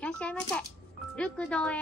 いらっしゃいませ。ルーク堂へ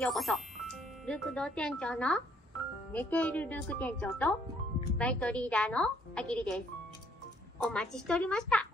ようこそ。ルーク堂店長の寝ているルーク店長とバイトリーダーのあきりです。お待ちしておりました。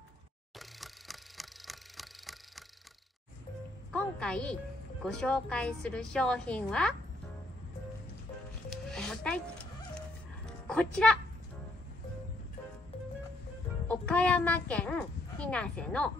今回ご紹介する商品は重たいこちら岡山県日生の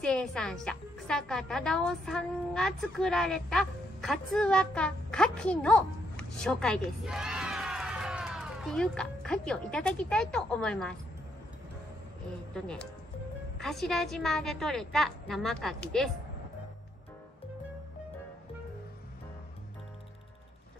生産者草加忠夫さんが作られた勝若牡蠣の紹介です。っていうか牡蠣をいただきたいと思います。えっ、ー、とね頭島で採れた生牡蠣です。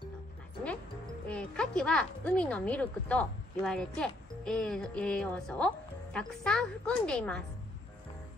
ちょっとますね、えー、牡蠣は海のミルクと言われて栄養素をたくさん含んでいます。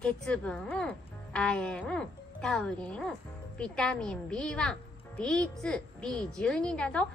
鉄分亜鉛タウリンビタミン B1 B2、B12 など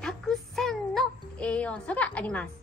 たくさんの栄養素があります。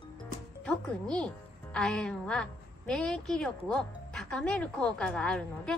特に亜鉛は免疫力を高める効果があるので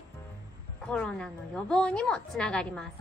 コロナの予防にもつながります。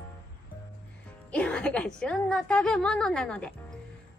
今が旬の食べ物なので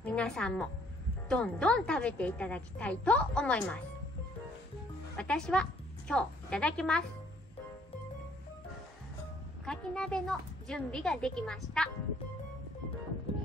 皆さんもどんどん食べていただきたいと思います。私は今日いただきます。かき鍋の準備ができました。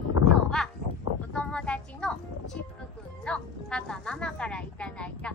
今日はお友達のチップくんのパパママからいただいた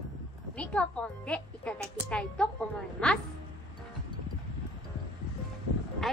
ミカポンでいただきたいと思います。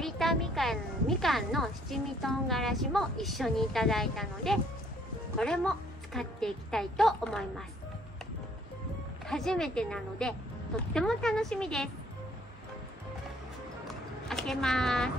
有田みかんみかんの七味とんがらしも一緒にいただいたのでこれも使っていきたいと思います。初めてなのでとっても楽しみです。開けます。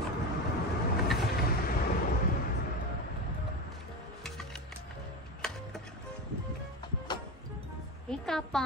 リカポン。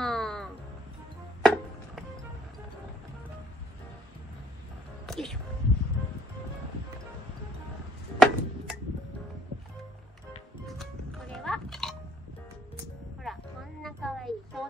よいしょ。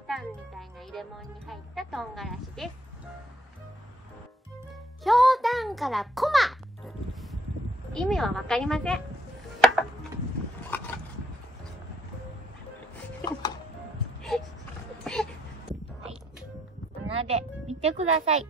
愛いひょうたんみたいな入れ物に入ったとんがらしです。ひょうたんからコマ意味はわかりません。はい。お鍋見てください。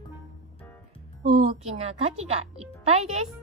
大きな牡蠣がいっぱいです。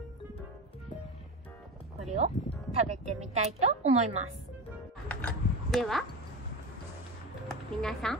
これを食べてみたいと思います。では皆さん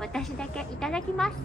私だけいただきます。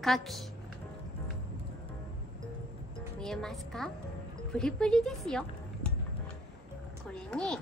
牡蠣見えますか？プリプリですよ。これに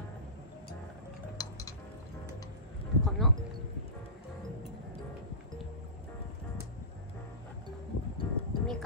この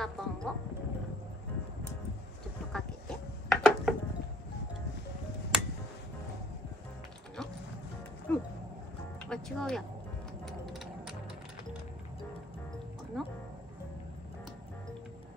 カポンをちょっとかけて。うん。あ違うや。この。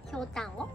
ひょうたんを。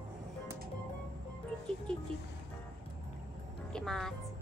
キュキュキュかけます。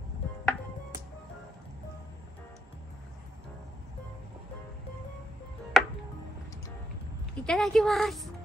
いただきます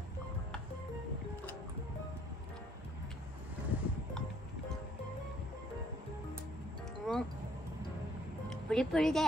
プリで。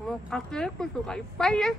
もうカツエクスがいっぱいです。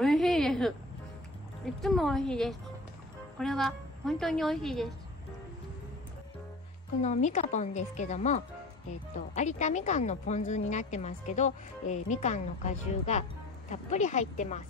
美味しいです。いつも美味しいです。これは本当に美味しいです。このミカポンですけどもえっ、ー、と有田みかんのポン酢になってますけど、えー、みかんの果汁がたっぷり入ってます、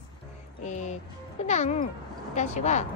えー、普段私は、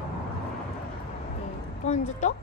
えー、ポン酢と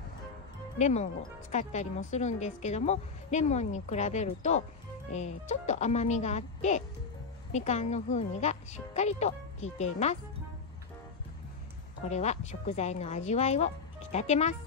レモンを使ったりもするんですけどもレモンに比べると、えー、ちょっと甘みがあってみかんの風味がしっかりと効いています。これは食材の味わいを引き立てます。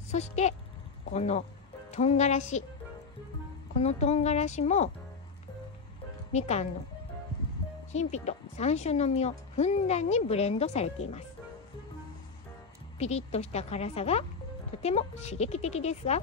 そしてこのとんがらしこのとんがらしもみかんの金皮と山椒の実をふんだんにブレンドされています。ピリッとした辛さがとても刺激的ですが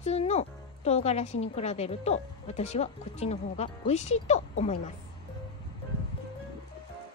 普通の唐辛子に比べると私はこっちの方が美味しいと思います。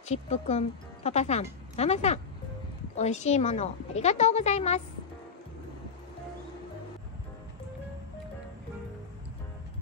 チップくんパパさんママさん美味しいものをありがとうございます。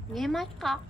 見えますか？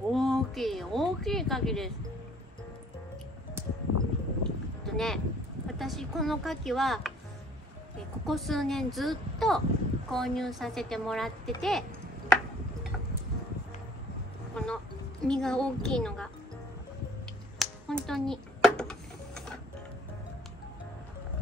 大きい大きい牡蠣です。とね私この牡蠣はここ数年ずっと購入させてもらっててこの身が大きいのが本当に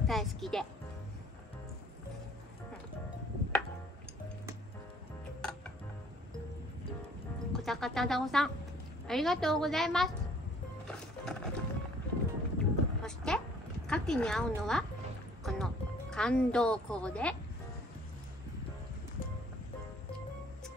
大好きで。小高忠夫さんありがとうございます牡蠣に合うのはこの感動香で、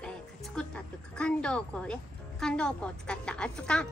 えー、作ったというか感動香で感動香を使った熱燗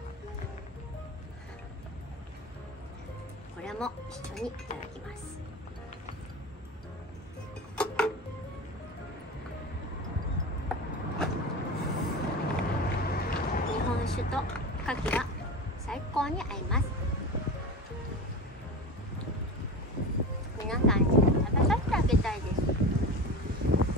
これも一緒にいただきます。日本酒と牡蠣が最高に合います。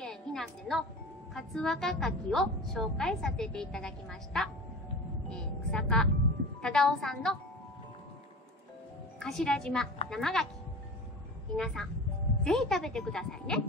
県日生の勝若牡蠣を紹介させていただきました、えー、草加忠夫さんの頭島生牡蠣。皆さんぜひ食べてくださいね。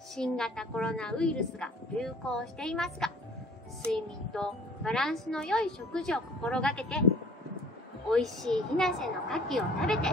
新型コロナウイルスが流行していますが睡眠とバランスの良い食事を心がけて美味しい日生の牡蠣を食べて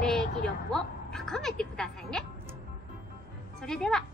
免疫力を高めてくださいね。それでは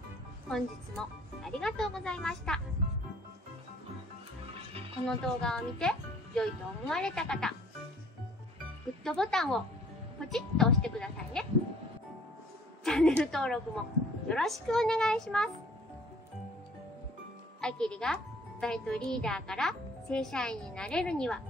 本日もありがとうございました。この動画を見て良いと思われた方グッドボタンをポチッと押してくださいね。チャンネル登録もよろしくお願いします。あきりがバイトリーダーから正社員になれるには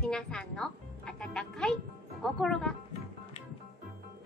皆さんの温かいお心が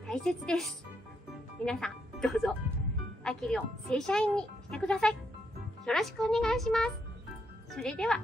大切です。皆さんどうぞ。あきりを正社員にしてください。よろしくお願いします。それでは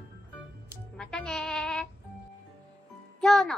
またね今日の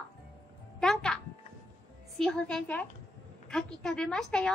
短歌水穂先生牡蠣食べましたよ。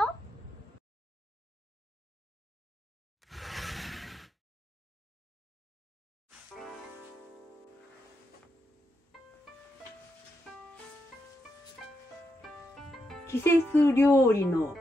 季節料理の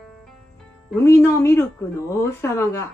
海のミルクの王様が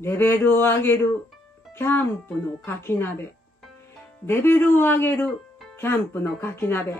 レベルを上げるキャンプのかき鍋。レベルを上げるキャンプのかき鍋。